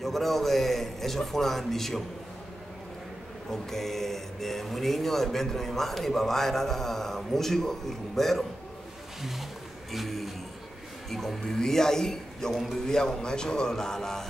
Yo creo que eso fue una bendición. Porque desde muy niño, del vientre de mi madre, mi papá era músico y rumbero. Y, y convivía ahí, yo convivía con eso, la- la-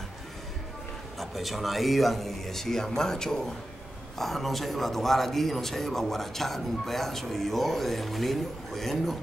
las personas iban y decían, macho, ah, no sé, va a tocar aquí, no sé, va a guarachar un pedazo. Y yo, desde muy niño, oyendo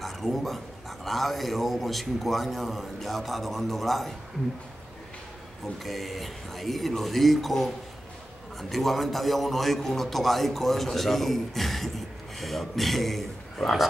la rumba, la clave, yo con cinco años ya estaba tocando clave. Porque ahí los discos, antiguamente había unos discos, unos tocadiscos, eso así. de-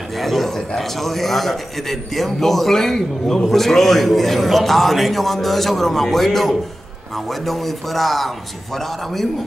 de eso, eso es, del tiempo. Long play, long play. Yo no estaba niño cuando eso, pero me acuerdo, me acuerdo como si fuera, si fuera ahora mismo.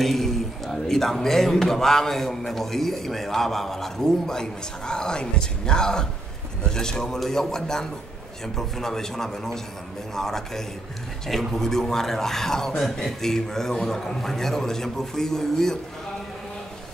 Y, y también mi papá me, me cogía y me llevaba para la rumba y me sacaba y me enseñaba. Entonces eso me lo iba guardando. Siempre fui una persona penosa también, ahora que soy un poquito más relajado y me veo con los compañeros, pero siempre fui vivido.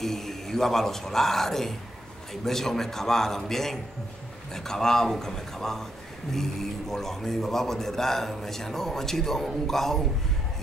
Y iba para los solares, hay veces yo me excavaba también, me excavaba porque me excavaba. Y con los amigos papá por detrás me decían, no, machito, vamos a un cajón.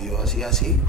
Y yo hacía así,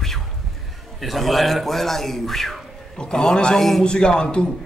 Esa iba a la escuela y Los cajones son música bantú.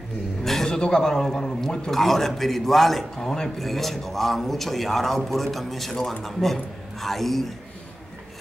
Se toca para, para los muertos. aquí. cajones espirituales, Cajones espirituales. que se tocaban mucho y ahora hoy por hoy también se tocan también. Ahí,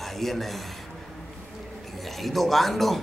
ahí en el, ahí tocando